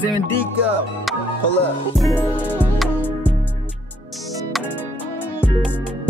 Zandika, pull up. Thank you.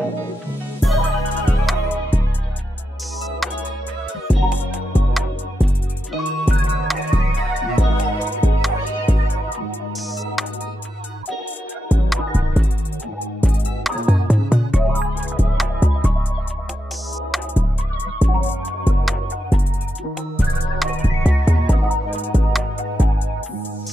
Pull up.